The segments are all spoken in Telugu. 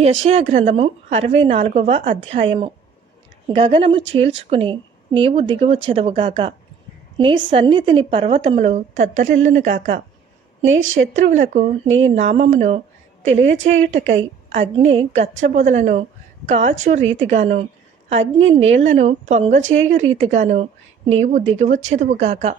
యషయ గ్రంథము అరవై నాలుగవ అధ్యాయము. గగనము చీల్చుకుని నీవు దిగువ చెదవుగాక నీ సన్నిధిని పర్వతములు తత్తరిల్లునుగాక నీ శత్రువులకు నీ నామమును తెలియచేయుటకై అగ్ని గచ్చబొదలను కాల్చు రీతిగాను అగ్ని నీళ్ళను పొంగజేయు రీతిగాను నీవు దిగువచ్చెదవుగాక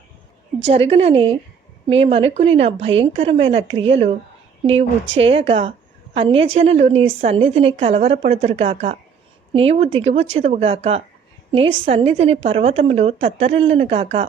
జరుగునని మేమనుకునిన భయంకరమైన క్రియలు నీవు చేయగా అన్యజనులు నీ సన్నిధిని కలవరపడుదురుగాక నీవు దిగివచ్చెదవుగాక నీ సన్నిధిని పర్వతములు తత్తరిల్లునుగాక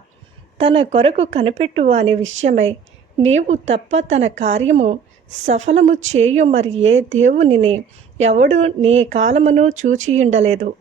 తన కొరకు కనిపెట్టు అనే విషయమై నీవు తప్ప తన కార్యము సఫలము చేయు మరి ఏ దేవునిని ఎవడు నీ కాలమును చూచియుండలేదు.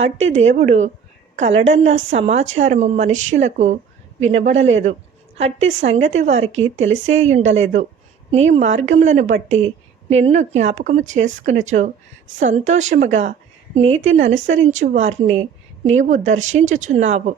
అట్టి దేవుడు కలడన్న సమాచారము మనుష్యులకు వినబడలేదు. అట్టి సంగతి వారికి తెలిసేయుండలేదు. నీ మార్గములను బట్టి నిన్ను జ్ఞాపకము చేసుకునుచు సంతోషముగా నీతిని అనుసరించు వారిని నీవు దర్శించుచున్నావు.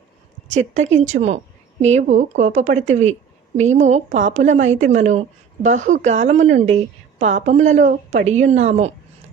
చిత్తగించుము. నీవు కోపపడితివి. మేము పాపులమైతిమను. బహుగాలము నుండి పాపములలో పడియున్నాము.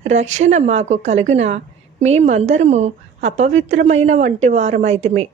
రక్షణ మాకు కలుగున మేమందరము అపవిత్రమైన వంటి వారమైతిమి.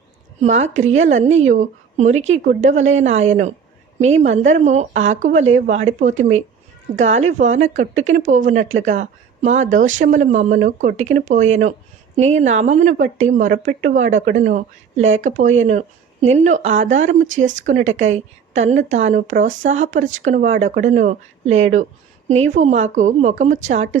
మా క్రియలన్నీయు మురికి గుడ్డవలే నాయను. మేమందరము ఆకువలే వాడిపోతిమి. గాలి వాన కట్టుకుని పోవునట్లుగా మా దోషములు మమ్మను కొట్టుకుని పోయెను. నీ నామమును బట్టి మొరపెట్టువాడొకడును లేకపోయెను. నిన్ను ఆధారము చేసుకున్నటకై తన్ను తాను ప్రోత్సాహపరుచుకుని వాడొకడును లేడు. నీవు మాకు ముఖము చాటు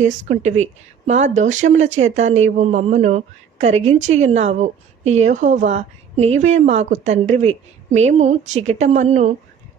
చేసుకుంటివి. మా దోషముల చేత నీవు మమ్మను కరిగించియున్నావు. ఏహోవా నీవే మాకు తండ్రివి. మేము చిగటమన్ను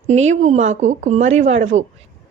నీవు మాకు కుమ్మరివాడవు.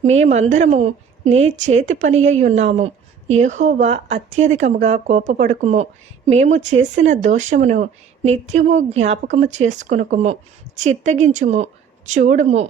మేమందరము నీ చేతి పని అయి ఉన్నాము. యహోవా అత్యధికముగా కోపపడుకుము. మేము చేసిన దోషమును నిత్యము జ్ఞాపకము చేసుకునుకుము. చిత్తగించుము చూడుము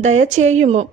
దయచేయుము.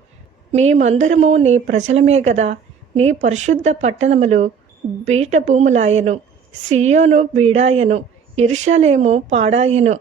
మేమందరము నీ ప్రజలమే గదా. నీ పరిశుద్ధ పట్టణములు బీట భూములాయను సియోను బీడాయను. ఇరుషలేము పాడాయను.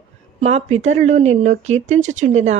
మా పితరులు నిన్ను కీర్తించుచుండిన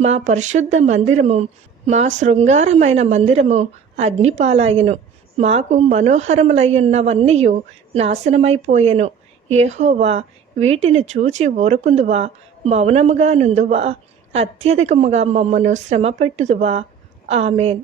మా పరిశుద్ధ మందిరము మా శృంగారమైన మందిరము అగ్నిపాలాయను. మాకు మనోహరములయ్యున్నవన్నీయు నాశనమైపోయెను. ఏహోవా వీటిని చూచి ఊరుకుందువా మౌనముగా నుందువా అత్యధికముగా మమ్మను శ్రమ పెట్టుదువా ఆమెన్.